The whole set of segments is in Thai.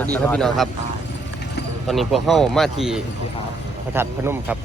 วัสดีครับพี่น้องครับ ตอนนี้พวกเข้ามาที่พระธาตุพนมครับ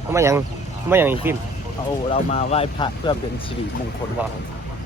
เขามาอย่างเขามาอย่างอีกฟิล์มเอาเรามาไหว้พระเพื่อเป็นสิริมงคลว่า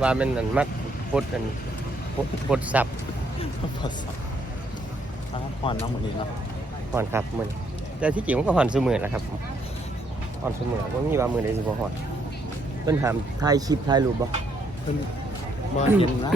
ว่าเป็นอันมัดพดอันพดพดสับพระพุทธศาสนาพรน้องหมดนี้เนาะห่อนครับมือแต่ที่จริงมันก็ห่อนสมือแหละครับห่อนสมือก็มีว่ามือใดสิบ่ห่อนเป็นถามถ่ายคลิปถ่ายรูปบ่เพิ่นบ่เห็นนะ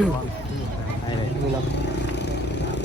ไอ้เลยนี่เนาะ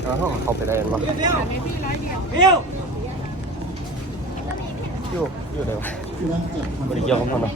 เอาเขาเข้าไปได้กันบ่เบี้ยวอยู่อยู่ไหนวบริยวกับเขาเนาะ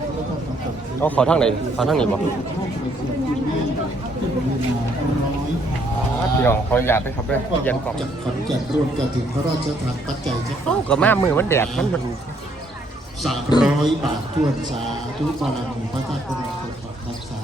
เอาเขาทางไหนเขาทางนี้บ่พี่น้องขออนุญาตด้วยครับด้วยเย็นกล่องจากขอนแก่นรวมกันถึงพระราชทานปัจจัยจะเอ้าก็มามือมันแดดมันมันสามร้อยบาททวนสาธุบารมีพระเจ้าคุณปกปักรักษา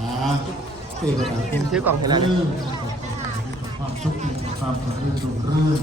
เทวดาผู้ซื้อกล่องให้แล้วเริ่มความโช คดีความเจริญรุ่งเรือง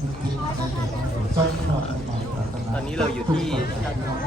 มุขที่ได้แก่สร้างความอันใหม่ปรารถนาตอนนี้เราอยู่ที่จากขอน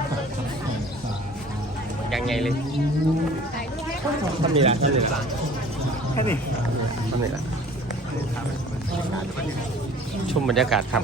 แก่นสายังไงเลยถ้ามีละถ้ามีละแค่นี้ทำไงล่ะชมบรรยากาศครับ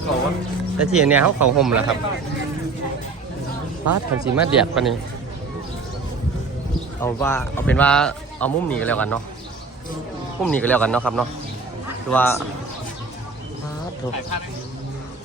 แต่ที่เนี่ยเขาเขาห่มแล้วครับพาดขันสีมาเดียดปะนี้เอาว่าเอาเป็นว่าเอามุมนี้ก็แล้วกันเนาะมุมนี้ก็แล้วกันเนาะครับเนาะหรือว่าพา ดโถ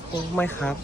โอ้ไม่ครับ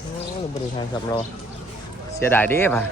โอ้บริการสำเราเสียดายเด้ป่ะ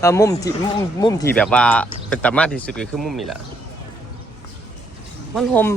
ถ้ามุมที่มุมมุมที่แบบว่าเป็นตามาที่สุดก็คือมุมนี้แหละมันลม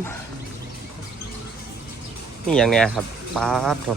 นี่อย่างเนี้ยครับป๊าดโถ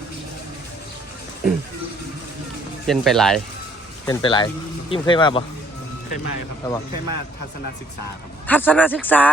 เป็นไปหลายเป็นไปหลายพี่มเคยมาปะ เคยมาครับครับผมเคยมาทัศนศึกษาครับทัศนศึกษา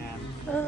งานเอ้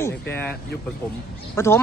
ยตั้งแต่ยุคปฐมปฐม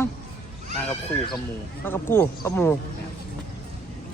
มากับครูกับหมู่มากับกูกับหมู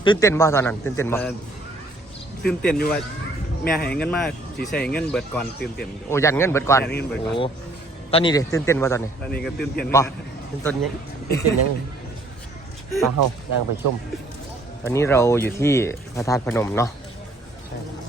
ตื่นเต้นบ่ตอนนั้น ตื่นเต้นบ่เอ่อตื่นเต้นอยู่ว่าแม่ให้เงินมาสิใช้เงินเบิดก่อนตื่นเต้นอยู่ โอ้ยันเงินเบิดก่อนยันเงินเบิดก่อน โอ้ตอนนี้ดิตื่นเต้นบ่ตอนนี้ตอนนี้ก็ตื่นเต้นบ่นะเป็นต้นยังเป็นยังไปเฮานั่งไปชมวันนี้เราอยู่ที่พระธาตุพนมเนาะ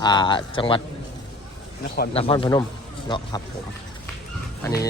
อ่าจังหวัด นครนครพนมเนาะครับผม อันนี้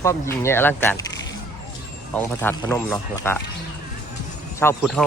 ความยิงใหญ่อลังการของพระธาตุพนมเนาะแล้วก็ชาวพุทธเฮา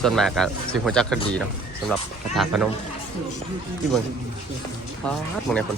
ส่วนมากก็สิหัวจักกันดีเนาะสำหรับพระธาตุพนมที่เมืองฟาดเมืองไหนคน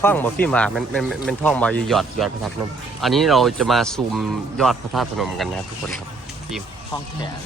ท่องบ่พี่มามันมันมันมันท่องมาอยู่ยอดยอดพระธาตุพนม อันนี้เราจะมาซูมยอดพระธาตุพนมกันนะครับทุกคนครับทีมห้องแขก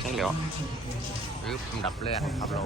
ใช่แล้ว ปึ๊บอันดับแรกครับเรา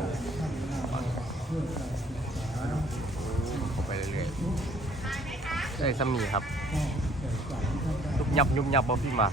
เข้าไปเรื่อยๆได้ซ้ำมีครับยุบยับยุบยับบ่พี่มา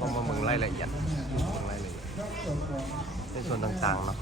ต้องมาเมืองรายละเอียดเมืองรายละเอียดในส่วนต่างๆเนาะ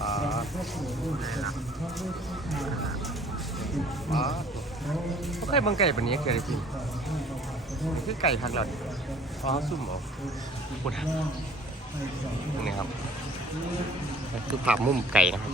อ่าอ่าเขาเคยเบังไก่แบบนี้เคยได้กินนี่ คือไก่พันหลอดอ๋อซุ่มเหรอปวดนี่ครับนี่คือภาพมุมไก่นะครับ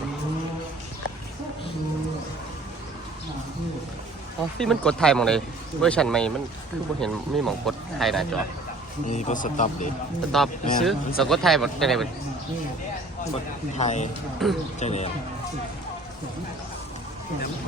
อ๋อที่มันกดไทยหมองเลยเวอร์ชันใหม่มันคือบ่เห็นมีหมองกดไทยหน้าจอนี่ก็สต็อปดิสตอบซื้อสะกดไทยหมดได้ไหนบ่กดไทยจังเลย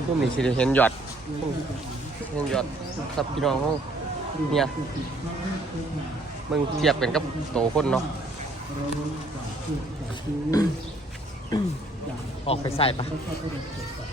พวกนี้สิได้เห็นยอดเห็นยอดสับพี่น้องเขา เนี่ยมึงเทียบเป็นกับโตคนเนาะออกไปใส่ปะ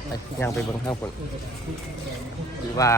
ไปย่างไปเบิ่งข้างบนหรือว่า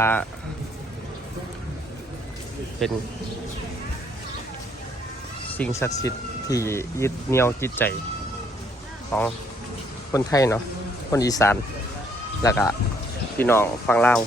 เป็น สิ่งศักดิ์สิทธิ์ที่ยึดเหนี่ยวจิตใจ ของคนไทยเนาะคนอีสาน แล้วก็พี่น้องฟังเล่าว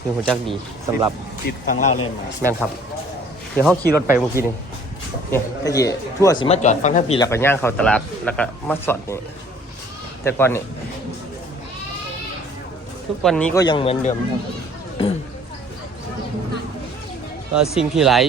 ที่หัวจักดีสำหรับ ติดฟังเล่าเล่นมาแม่นครับเดี๋ยวเขาขี่รถไปเมื่อกี้นี่เนี่ยตะกี้ทั่วสิมาจอดฟังท่าปีแล้วก็ย่างเข้าตลาดแล้วก็มาสอดนี่แต่ก่อนนี่ทุกวันนี้ก็ยังเหมือนเดิมครับก็สิ่งที่หลาย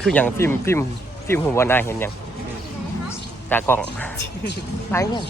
คืออย่างฟิล์มฟิล์มฟิล์มหัวหน้าเห็นอย่างตากล้องหลายอย่าง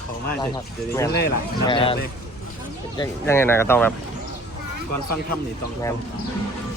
เขามาจะจะได้เงินเลยล่ะแม่นับแรกเลยยังยังไงนะก็ต้องแบบ ก่อนฟังคำนี่ต้องแม่น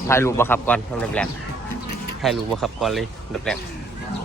ถ่ายรูปบ่ครับก่อนทำแรกถ่ายรูปบ่ครับก่อนเลยดับแรก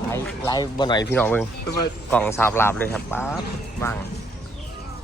ไล่ไล่บ่หน่อยพี่น้องเบิ่งทำไมกล่องสาบลาบเลยครับป๊าบบ้าง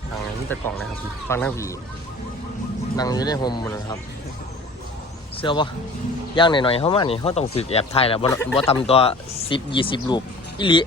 ทางนี้มีแต่กล่องนะครับฟังทั้งผีนั่งอยู่ในโฮมหมดนะครับ เสื้อบ่ย่างหน่อยๆเข้ามานี่เขาต้องฝึกแอบถ่ายแล้วบ่บ่ต่ำตัว10 20รูปอีหลี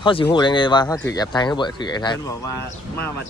เขาสิฮู้ได้ไงว่าเขาถือแอบถ่ายเขาบ่ถือแอบถ่ายเพื่อนบอกว่ามามา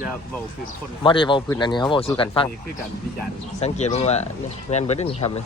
อย่าเบาคือคนบ่ได้เว้าพื้นอันนี้เขาเว้าสู่กันฟังนี่คือการวิจารณ์สังเกตเบ้างว่าเนี่ยแมนเบิร์ดนี่ครับเลย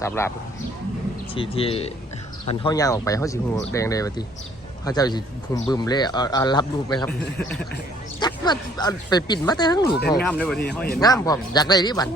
สำหรับที่ที่พันห้องย่างออกไปเขาสิหูแดงเลยว่าทีเขาเจ้าสิหุ่มบึมเลยเอาเอารับรูปไหมครับจักมาเอาไปปิดมาแต่ทั้งรูปเห็นเขางามเลยวันนี้เขาเห็นงามพร้อมอยากได้ดิบัน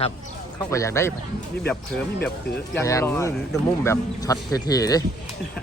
ครับ เขาก็อยากได้บัดมีแบบเขิมมีแบบถือยังแมนรอนี่มุมแบบช็อตเท่ๆเด้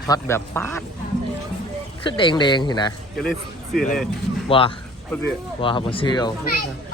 ช็อตแบบปาดคือแดงๆสินะก็เลยสื่อเลยว่าก็สื่อว่าบ่ซื้อเอา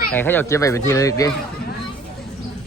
ให้เขาเจ้าเก็บไว้เป็นที่ระลึกเด้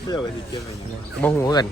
เพื่อไปติดเกมอะไรเงี้ยบ่ฮู้กัน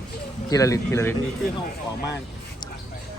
ที่ระลึกที่ระลึอักนนี้คือเขาออกมา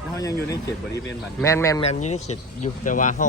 แล้วเขายังอยู่ในเขตบริเวณบันแมนแมนแมนอยู่ในเขตอยู่แต่ว่าเขา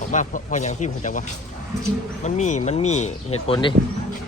บอกว่าเพราะเพราะอย่างที่ผมจะว่า มันมีมันมีเหตุผลดิ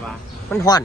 ว่ามันห่อน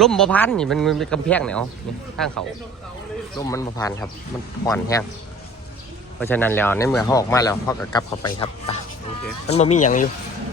ลมบ่พันนี่มันมันเป็นกำแพงเนี่ยเอานี่ข้างเขาลมมันบ่พันครับ มันห่อนแห้งเพราะฉะนั้นแล้วในเมื่อเขาออกมาแล้วเขาก็กลับเข้าไปครับอะโอเคมันบ่มีอย่างอยู่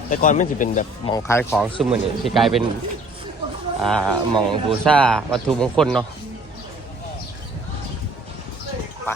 แต่ก่อนมันสิเป็นแบบหมองขายของซุมมือนี่ที่กลายเป็นอ่าหมองบูชาวัตถุมงคลเนาะไป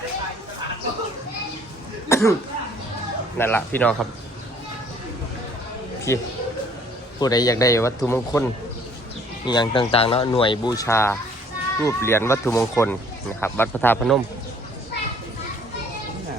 นั่นละพี่น้องครับพี่ผู้ใดอยากได้วัตถุมงคล อหย่างต่างๆเนาะหน่วยบูชา รูปเหรียญวัตถุมงคลนะครับวัดพระธาตุพนม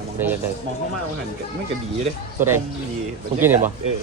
มองได้ได้มองเข้ามาเอาหันกันไม่ก็ดีเลยตัวใดดีผมกินเห็นบ่ เออ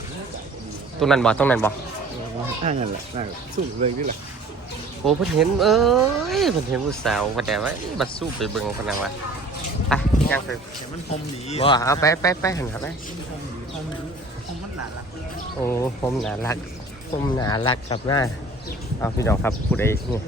ตรงนั้นบ่ตรงนั้นบ่อ่างั้นแหละน่าสู้เลยนี่แหละโอ้เพิ่นเห็นเอ้ยเพิ่นเห็นผู้สาวว่าแต่ว่าบัดสู้ไปเบิ่งคนนั้นว่าไปย่างไปแต่มันพมดีบ่เอาไปไปไปหันครับไปพมดีพมดีพมมันหนาละโอ้ผมน่ารักผมน่ารักครับน้า เอาพี่น้องครับผู้ใดนี่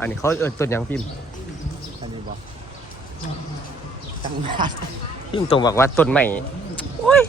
อันนี้เขาเอิ้นต้นหยังพิมพ์อันนี้บอกจังหวัดพิมพ์ตรงบอกว่าต้นใหม่โอ้ย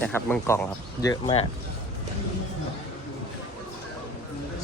นะครับมังกล่องครับ เยอะมาก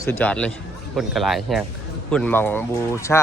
สุดยอดเลยคุณกระไรแห้งคุณมองบูชา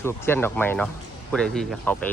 ทูบเทียนดอกไม้เนาะผู้ใดที่เขาไป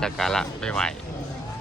สักการะไปไหว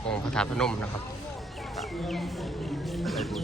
องค์พระธาตุพนมนะครับ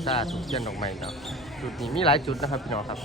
ไปบูชาทูบเทียนดอกไม้เนาะจุดนี้มีหลายจุดนะครับพี่น้องครับ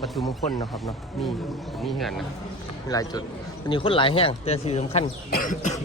ประตูมงคลเนาะครับเนาะมีมีเหือนนะมีหลายจุดวันนี้คนหลายแห้งแต่สิ่งสำคัญ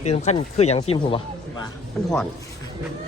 สิ่งสำคัญคืออย่างฟิล์มผมวะว่ามันห่อน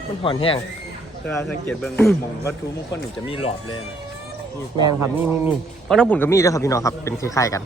มันห่อนแห้งถ้าสังเกตเบื้องมองวัตถุมงคลนี่จะมีหลอดเลยนะแมนครับมีมีมีฟังทั้งบุญก็มีด้วยครับพี่น้องครับเป็นคล้ายๆกัน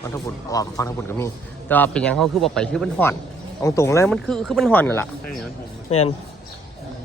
ฟังทั้งบุญอ้อมฟังทั้งบุญก็มี แต่ว่าเป็นหยังเขาคือบอกไปคือมันห่อนเอาตรงเลยมันคือคือมันห่อนนั่นแหละใช่เนี่ยมันพมแมน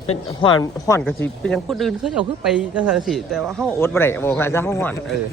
เป็นห่อนห่อนก็สิเป็นหยังคนอื่นเขาจะเอาคือไปจังซั่นสิแต่ว่าเขาอดบ่ได้บอกงานจะเขาห่อนเออ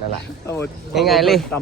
นั่นแหละเอาหมดง่ายๆเลย ต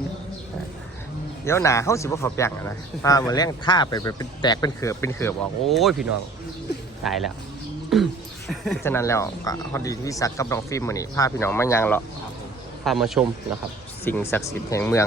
เดี๋ยวหนาเขาสิบ่เขาแปลงอะนะถ้ามาเลี้ยงท่าไปเป็นแตกเป็นเขือบเป็นเขือบบอกโอ้ยพี่น้องตายแล้วเพราะฉะนั้นแล้วก็พอดีที่สักกับน้องฟิล์มมื้อนี้พาพี่น้องมายางเลาะำครับผมพามาชมนะครับ สิ่งศักดิ์สิทธิ์แห่งเมือง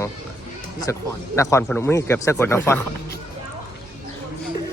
นสกครนครพนมมือเกือบสกลนคร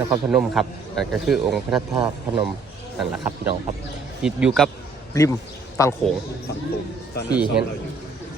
นครพนมครับนั่นก็คือองค์พระธาตุพนมนั่นแหละครับพี่น้องครับอยู่กับริมฝั่งโขงฝั่งผมตอนที่นั้นเห็นราอยู่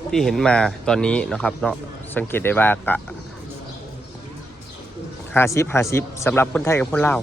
ที่เห็นมาตอนนี้นะครับเนาะสังเกตได้ว่ากะหาซิบหาซิบสำหรับคนไทยกับคนลาว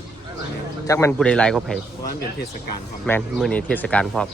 จักมันผู้ใดหลายก็ไผเพราะว่ามันเป็นเทศกาลความแมนมือนี้เทศกาลพร้อม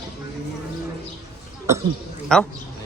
เอา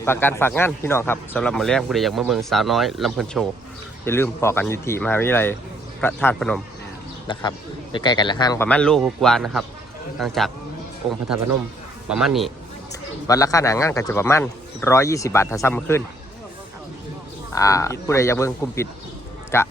ฝากการฝากงานพี่น้องครับสำหรับหมาเลี้ยงผู้ใดอยากมาเมืองสาวน้อยลำเพลินโชว์อย่าลืมพอกันอยู่ที่มหาวิทยาลัยพระธาตุพนม นะครับใกล้ๆกันแหละห่างประมาณโลกว่านะครับห่างจากองค์พระธาตุพนมประมาณนี้วันราคาหนางานก็จะประมาณ120 บาทถ้าซ้ำมาขึ้นอ่าผู้ใดอยากเบิ่งกลุ่มปิดกะ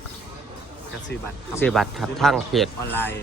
จะซื้อบัตรครับซื้อบัตรครับทางเพจออนไลน์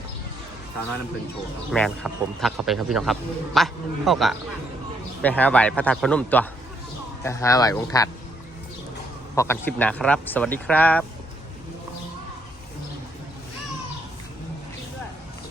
สาวน้อยลำเพลินโชว์ครับแมนครับผมทักเข้าไปครับพี่น้องครับไปเข้ากะไปหาไหวพระธาตุพนมตัวไปหาไหวองค์ถัดพอกันคลิปหนาครับ สวัสดีครับ